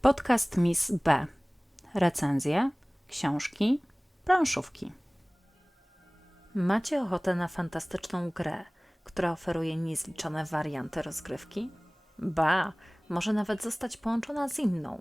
Podcast Miss B. Recenzje, książki, planszówki. Macie ochotę na fantastyczną grę, która oferuje niezliczone warianty rozgrywki? Ba, może nawet zostać połączona z inną.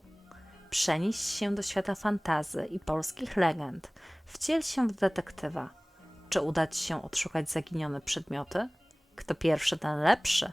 Przenieść się do świata fantazy i polskich legend, wciel się w detektywa. Czy uda ci się odszukać zaginione przedmioty? Kto pierwszy, ten lepszy.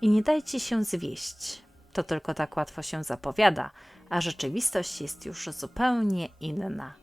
I nie dajcie się zwieść. To tylko tak łatwo się zapowiada, a rzeczywistość jest już zupełnie inna.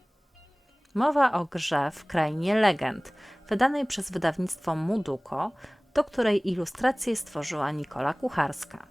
Mowa o grze w Krainie Legend, wydanej przez wydawnictwo Muduko, do której ilustrację stworzyła Nikola Kucharska.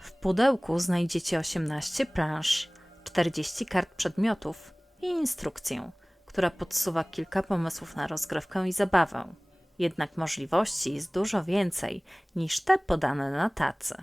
W pudełku znajdziecie 18 plansz, 40 kart przedmiotów i instrukcję, która podsuwa kilka pomysłów na rozgrywkę i zabawę. Jednak możliwości jest dużo więcej niż te podane na tacy.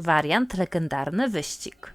Wariant legendarny wyścig.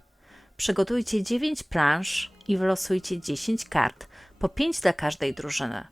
Przygotujcie 9 plansz i wylosujcie 10 kart, po 5 dla każdej drużyny.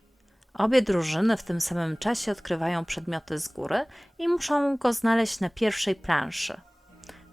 Obie drużyny w tym samym czasie odkrywają przedmioty z góry i muszą go znaleźć na pierwszej planszy,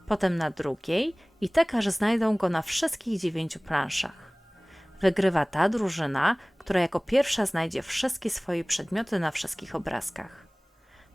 potem na drugiej i tekarz znajdą go na wszystkich dziewięciu planszach. Wygrywa ta drużyna, która jako pierwsza znajdzie wszystkie swoje przedmioty na wszystkich obrazkach.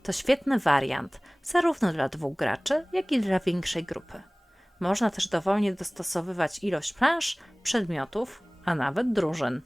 To świetny wariant, zarówno dla dwóch graczy, jak i dla większej grupy. Można też dowolnie dostosowywać ilość plansz, przedmiotów, a nawet drużyn.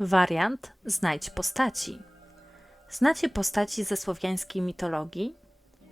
Wariant Znajdź postaci. Znacie postaci ze słowiańskiej mitologii?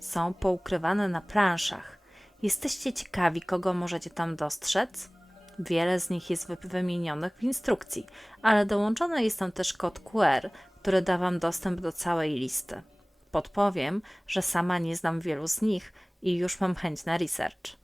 Są poukrywane na planszach. Jesteście ciekawi, kogo możecie tam dostrzec? Wiele z nich jest wymienionych w instrukcji, ale dołączony jest tam też kod QR, który da Wam dostęp do całej listy. Podpowiem, że sama nie znam wielu z nich i już mam chęć na research.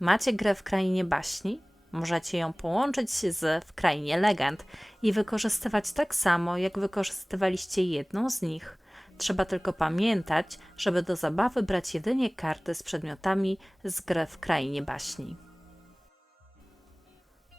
Macie grę w krainie baśni? Możecie ją połączyć z w krainie legend i wykorzystywać tak samo, jak wykorzystywaliście jedną z nich. Trzeba tylko pamiętać, żeby do zabawy brać jedynie karty z przedmiotami z gry w krainie baśni.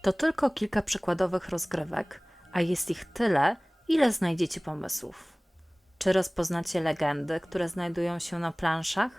To tylko kilka przykładowych rozgrywek, a jest ich tyle, ile znajdziecie pomysłów. Czy rozpoznacie legendy, które znajdują się na planszach?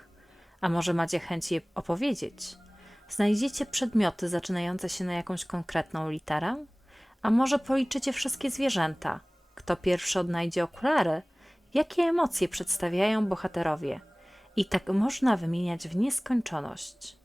A może macie chęć je opowiedzieć? Znajdziecie przedmioty zaczynające się na jakąś konkretną literę? A może policzycie wszystkie zwierzęta? Kto pierwszy odnajdzie okulary? Jakie emocje przedstawiają bohaterowie? I tak można wymieniać w nieskończoność.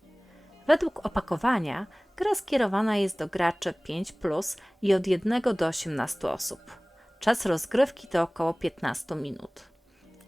Według opakowania gra skierowana jest do graczy 5 plus i od 1 do 18 osób. Czas rozgrywki to około 15 minut.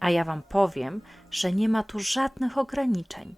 A ja Wam powiem, że nie ma tu żadnych ograniczeń.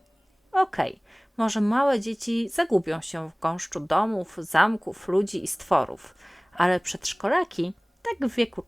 Okej, okay, może małe dzieci zagubią się w gąszczu domów, zamków, ludzi i stworów, ale przedszkolaki, tak w wieku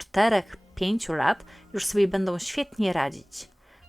4-5 lat, już sobie będą świetnie radzić.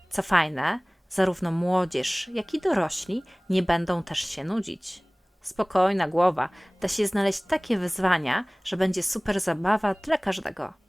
Co fajne, zarówno młodzież, jak i dorośli nie będą też się nudzić. Spokojna głowa, da się znaleźć takie wyzwania, że będzie super zabawa dla każdego.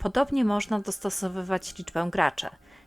Podobnie można dostosowywać liczbę graczy.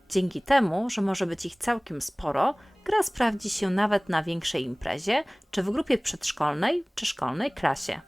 Dzięki temu, że może być ich całkiem sporo, gra sprawdzi się nawet na większej imprezie, czy w grupie przedszkolnej, czy szkolnej klasie.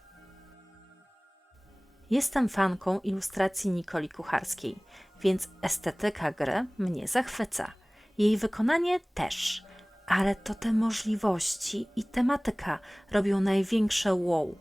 Jestem fanką ilustracji Nikoli Kucharskiej, więc estetyka gry mnie zachwyca. Jej wykonanie też, ale to te możliwości i tematyka robią największe wow.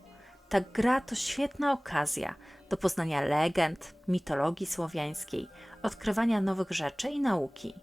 Ta gra to świetna okazja do poznania legend, mitologii słowiańskiej, odkrywania nowych rzeczy i nauki.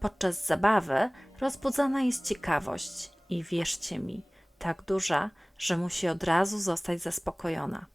Podczas zabawy rozbudzana jest ciekawość i wierzcie mi, tak duża, że musi od razu zostać zaspokojona.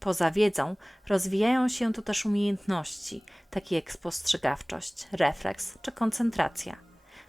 Poza wiedzą rozwijają się tu też umiejętności, takie jak spostrzegawczość, refleks czy koncentracja.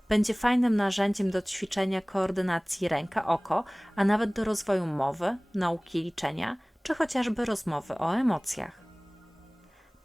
Będzie fajnym narzędziem do ćwiczenia koordynacji ręka-oko, a nawet do rozwoju mowy, nauki liczenia czy chociażby rozmowy o emocjach.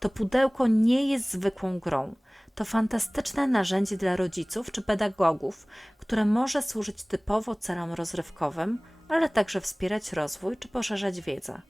To pudełko nie jest zwykłą grą. To fantastyczne narzędzie dla rodziców czy pedagogów, które może służyć typowo celom rozrywkowym, ale także wspierać rozwój czy poszerzać wiedzę.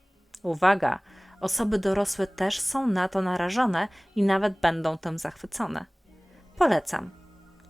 Uwaga! Osoby dorosłe też są na to narażone i nawet będą tym zachwycone. Polecam.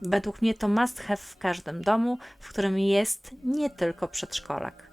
Według mnie to must have w każdym domu, w którym jest nie tylko przedszkolak.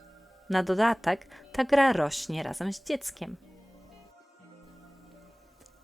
Na dodatek ta gra rośnie razem z dzieckiem.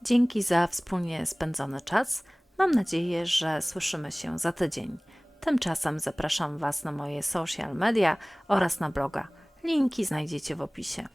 Dzięki za wspólnie spędzony czas. Mam nadzieję, że słyszymy się za tydzień. Tymczasem zapraszam Was na moje social media oraz na bloga. Linki znajdziecie w opisie.